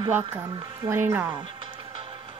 Welcome, one and all,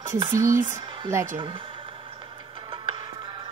to Z's Legend,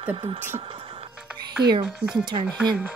the boutique. Here we can turn him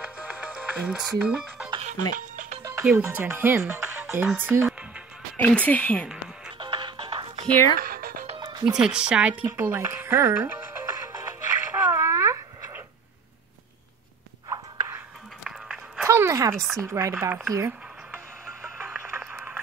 into, here we can turn him into, into him. Here we take shy people like her. Tell them to have a seat right about here.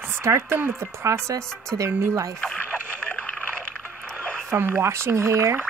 Start them with the process to their new life. From washing hair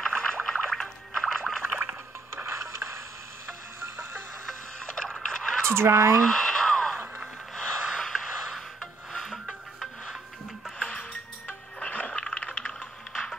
to drying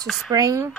to spraying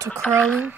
to crawling.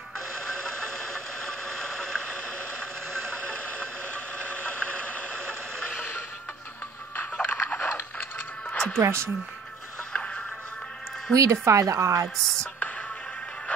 to brushing. We defy the odds.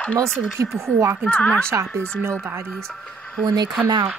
Most of the people who walk into my shop is nobodies, but when they come out,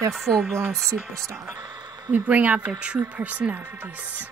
they're full-blown superstar. We bring out their true personalities,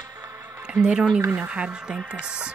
and they don't even know how to thank us.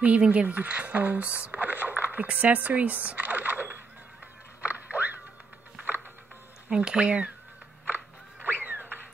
We even give you clothes, accessories, and care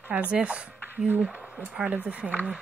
as if you were part of the family,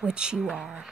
which you are.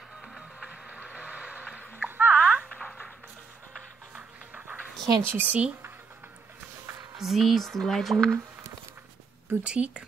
Can't you see? Z's Legend Boutique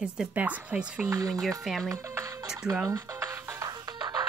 is the best place for you and your family to grow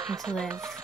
and to live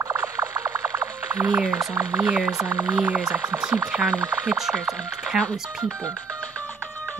years on years on years. I can keep counting pictures of countless people.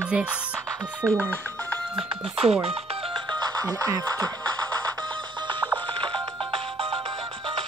This before, before, and after.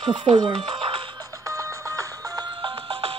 Before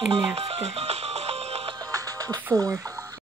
and after. Before